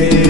yeah.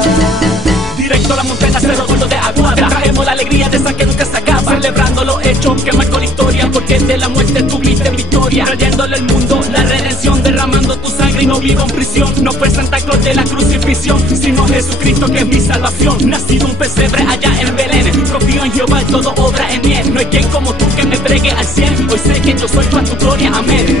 Porque de la muerte tuviste victoria. Trayéndole al mundo la redención. Derramando tu sangre y no vivo en prisión. No fue Santa Claus de la crucifixión, sino Jesucristo que es mi salvación. Nacido un pesebre allá en Belén. Confío en Jehová, todo obra en él. No hay quien como tú que me bregue al cien. Hoy sé que yo soy para tu gloria. Amén.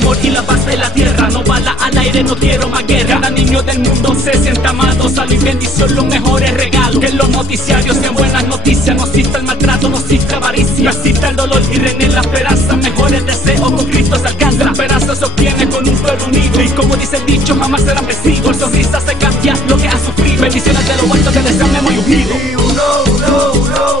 Y la paz de la tierra. No bala al aire, no quiero más guerra. Cada niño del mundo se sienta amado. Salud y bendición, los mejores regalos. Que los noticiarios sean buenas noticias. No exista el maltrato, no exista avaricia. No exista el dolor y reine la esperanza. Mejores deseos con Cristo se alcanza. La esperanza se obtiene con un pueblo unido. Y como dice el dicho, jamás serán vencidos. Por sonrisa se cambia lo que ha sufrido. Bendiciones de lo alto que desean Memo y uno,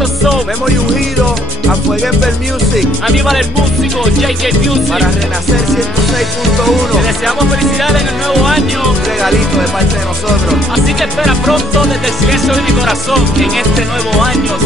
Estos son Memo y ungido a Fueguember Music Aníbal el músico, JJ Music. para Renacer Te 106.1. deseamos felicidades en el nuevo año. Un regalito de parte de nosotros. Así que espera pronto desde el silencio de mi corazón en este nuevo año.